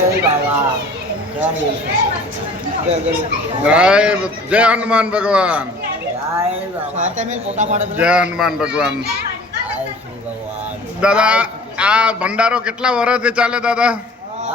બાબા. જય જય જય હનુમાન ભગવાન. જય હનુમાન ભગવાન. જય શ્રી ભગવાન. દાદા આ ભંડારો કેટલા વર્ષથી ચાલે દાદા?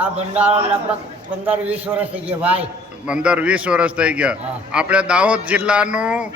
આ ભંડારો લગભગ પંદર વીસ વર્ષ થઈ ગયા ભાઈ. પંદર વીસ વર્ષ થઈ ગયા. આપણે દાહોદ જિલ્લાનું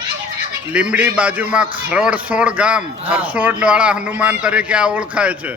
લીમડી બાજુમાં ખરોડસોડ ગામ. ખરસોડ વાળા હનુમાન તરીકે આ ઓળખાય છે.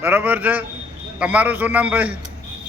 બરાબર છે? તમારું શું નામ ભાઈ?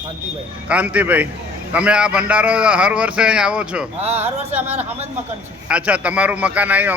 શાંતિભાઈ કાંતિભાઈ તમે આ ભંડારો હર વર્ષે અહીં આવો છો? હા હર વર્ષે અમારે હમે મકાન છે. અચ્છા તમારું મકાન અહીં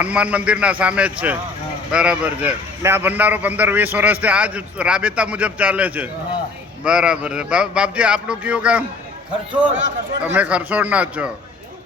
હનુમાન મંદિરના સામે જ છે? બરાબર છે. એટલે આ ભંડારો પંદર વીસ વર્ષથી આ જ રાબેતા મુજબ ચાલે છે? બરાબર છે. બાપજી આપણું કયું કામ તમે ખરસોડના છો.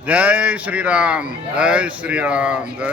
જય શ્રી રામ જય શ્રી રામ જય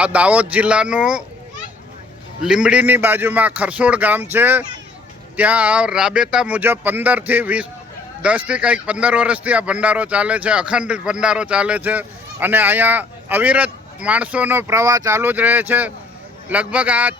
આ દાહોદ જિલ્લાનું લીંબડીની બાજુમાં ખરસોડ ગામ છે. ત્યાં આ રાબેતા મુજબ પંદરથી વીસ, દસથી કંઈક પંદર વર્ષથી આ ભંડારો ચાલે છે, અખંડ ભંડારો ચાલે છે અને અહીંયા અવિરત માણસોનો પ્રવાહ ચાલુ જ રહે છે. લગભગ આ,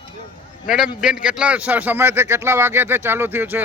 મેડમ, બેન, કેટલા સમયથી કેટલા વાગ્યાથી ચાલુ થયું છે?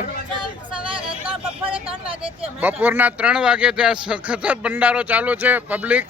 બપોરના ત્રણ વાગ્યાથી ત્યાં સખત ભંડારો ચાલુ છે. પબ્લિક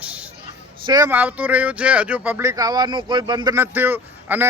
સેમ આવતું રહ્યું છે. હજુ પબ્લિક આવવાનું કોઈ બંધ નથી થયું. અને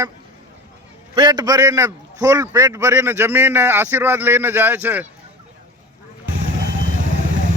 પેટ ભરીને ફૂલ પેટ ભરીને જમીને આશીર્વાદ લઈને જાય છે.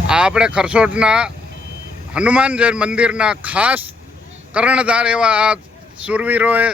આ આપણે ખરસોટના હનુમાન જૈન મંદિરના ખાસ કર્ણધાર એવા આ સુરવીરોએ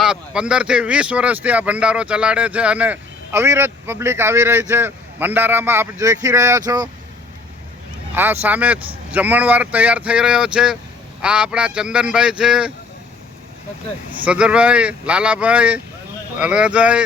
આ પંદરથી વીસ વર્ષથી આ ભંડારો ચલાડે છે અને અવિરત પબ્લિક આવી રહી છે. ભંડારામાં આપ દેખી રહ્યા છો. આ સામે જમણવાર તૈયાર થઈ રહ્યો છે. આ આપણા ચંદનભાઈ છે. સદરભાઈ લાલાભાઈ અલગભાઈ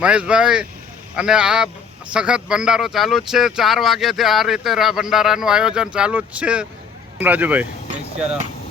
મહેશભાઈ અને આ સખત ભંડારો ચાલુ જ છે. ચાર વાગ્યાથી આ રીતે ભંડારાનું આયોજન ચાલુ જ છે. રાજુભાઈ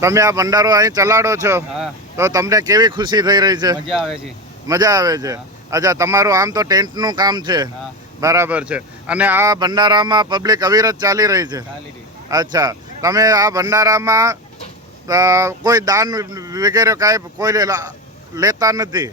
તમે આ ભંડારો અહીં ચલાડો છો? તો તમને કેવી ખુશી થઈ રહી છે? મજા આવે છે. મજા આવે છે? અચ્છા તમારું આમ તો ટેન્ટનું કામ છે. બરાબર છે. અને આ ભંડારામાં પબ્લિક અવિરત ચાલી રહી છે? અચ્છા તમે આ ભંડારામાં કોઈ દાન વગેરે કાંઈ કોઈ લેતા નથી.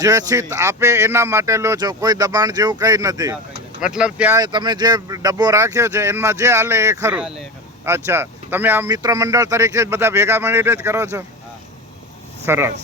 જે શીત આપે એના માટે લો છો કોઈ દબાણ જેવું કંઈ નથી. મતલબ ત્યાં તમે જે ડબ્બો રાખ્યો છે એમાં જે હાલે એ ખરું. અચ્છા તમે આ મિત્ર મંડળ તરીકે બધા ભેગા મળીને જ કરો છો? સરસ.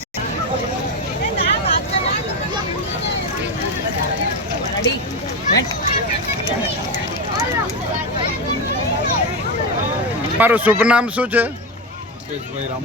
મારું શુભ નામ શું છે?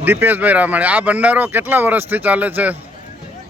દીપેશભાઈ રામાણી. આ ભંડારો કેટલા વર્ષથી ચાલે છે?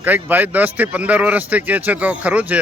કંઈક ભાઈ દસથી પંદર વર્ષથી કહે છે તો ખરું છે.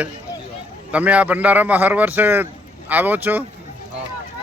તમે આ ભંડારામાં હર વર્ષે આવો છો?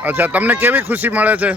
અચ્છા તમને કેવી ખુશી મળે છે?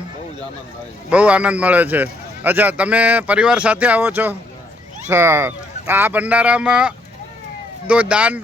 બહુ આનંદ મળે છે. અચ્છા તમે પરિવાર સાથે આવો છો? અચ્છા આ ભંડારામાં તો દાન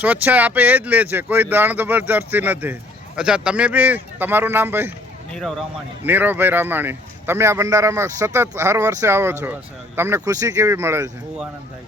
સ્વચ્છ આપે એ જ લે છે. કોઈ દાન જબરદસ્તી નથી. અચ્છા તમે બી તમારું નામ ભાઈ? નીરવ રામાણી. નીરવભાઈ રામાણી. તમે આ ભંડારામાં સતત હર વર્ષે આવો છો. તમને ખુશી કેવી મળે છે?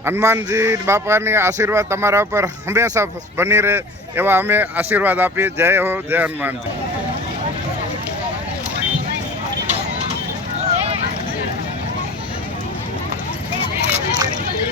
હનુમાનજી બાપાની આશીર્વાદ તમારા ઉપર હંમેશા બની રહે એવા અમે આશીર્વાદ આપીએ. જય હો જય હનુમાનજી.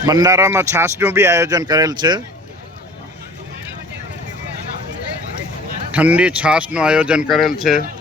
ભંડારામાં છાસનું બી આયોજન કરેલ છે. ઠંડી છાસનું આયોજન કરેલ છે.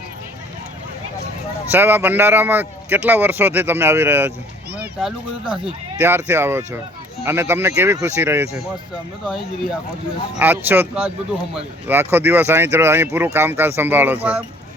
સાહેબ આ ભંડારામાં કેટલા વર્ષોથી તમે આવી રહ્યા છો? અમે ચાલુ કર્યું ત્યાંથી ત્યારથી આવો છો. અને તમને કેવી ખુશી રહે છે? મસ્ત અમે તો અહીં જ રહીએ આખો દિવસ. આછો આખો દિવસ અહીં જ અહીં પૂરું કામકાજ સંભાળો છો.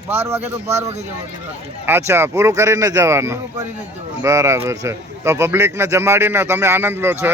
બાર વાગે તો બાર વાગે જવાનું અચ્છા પૂરું કરીને જવાનું? પૂરું કરીને જ જવાનું. બરાબર છે. તો પબ્લિકને જમાડીને તમે આનંદ લો છો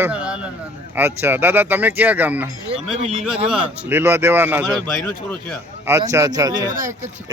અચ્છા દાદા તમે ક્યાં ગામના? અમે બી લીલવા દેવા લીલવા દેવાના છો? ભાઈનો છોરો છે અચ્છા અચ્છા અચ્છા.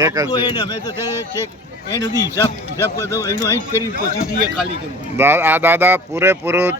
એક જ અમે તો છે સુધી હિસાબ હિસાબ કરી એનું અહીં કરી પછી જઈએ ખાલી કરી આ દાદા પૂરેપૂરું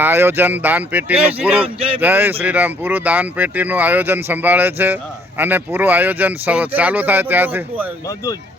આયોજન દાન પેટીનું પૂરું જય શ્રીરામ શ્રી રામ. પૂરું દાન પેટીનું આયોજન સંભાળે છે અને પૂરું આયોજન સ- ચાલુ થાય ત્યાંથી.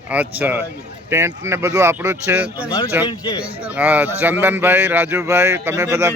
અચ્છા. ટેન્ટ ને બધું આપણું જ છે. ચંદનભાઈ રાજુભાઈ તમે બધા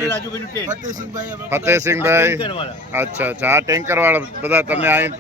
ફતેહસિંહભાઈ. અચ્છા અચ્છા. આ ટેન્કર વાળા બધા તમે અહીં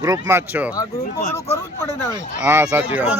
ગ્રુપમાં જ છો? આ ગ્રુપ બધું કરવું જ પડે ને હવે. હા સાચી વાત.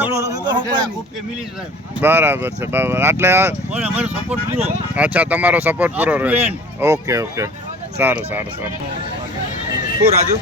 બરાબર છે બરાબર. એટલે આ- પણ અમારો સપોર્ટ પૂરો. અચ્છા તમારો સપોર્ટ પૂરો રહે. Okay okay. સારું સારું સારું. શું રાજુ?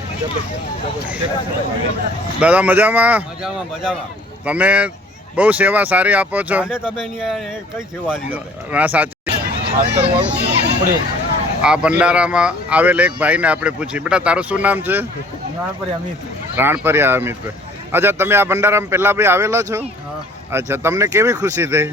દાદા મજામાં? મજામાં મજામાં. તમે બહુ સેવા સારી આપો છો. તમે કઈ સેવા સાચી. આ ભંડારામાં આવેલ એક ભાઈને આપણે પૂછી બેટા તારું શું નામ છે? રાણપરિયા અમિતભાઈ અચ્છા તમે આ ભંડારામાં પહેલા બી આવેલા છો? અચ્છા તમને કેવી ખુશી થઈ?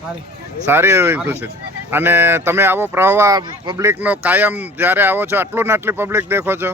સારી. એવી ખુશી થઈ. અને તમે આવો પ્રવાહ પબ્લિકનો કાયમ જ્યારે આવો છો આટલું ને આટલી પબ્લિક દેખો છો?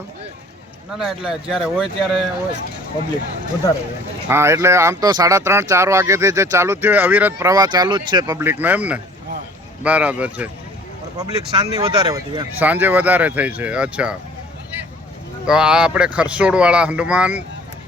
ના ના એટલે જ્યારે હોય ત્યારે હોય પબ્લિક વધારે હોય. હા એટલે આમ તો સાડા ત્રણ ચાર વાગ્યાથી જે ચાલુ થયું હોય, અવિરત પ્રવાહ ચાલુ જ છે પબ્લિકનો એમ ને? બરાબર છે. પબ્લિક સાંજની વધારે વધી સાંજે વધારે થઈ છે, અચ્છા. તો આ આપણે ખરસોડવાળા હનુમાન,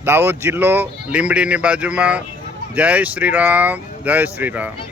દાહોદ જિલ્લો, લીંબડીની બાજુમાં. જય શ્રી રામ, જય શ્રી રામ.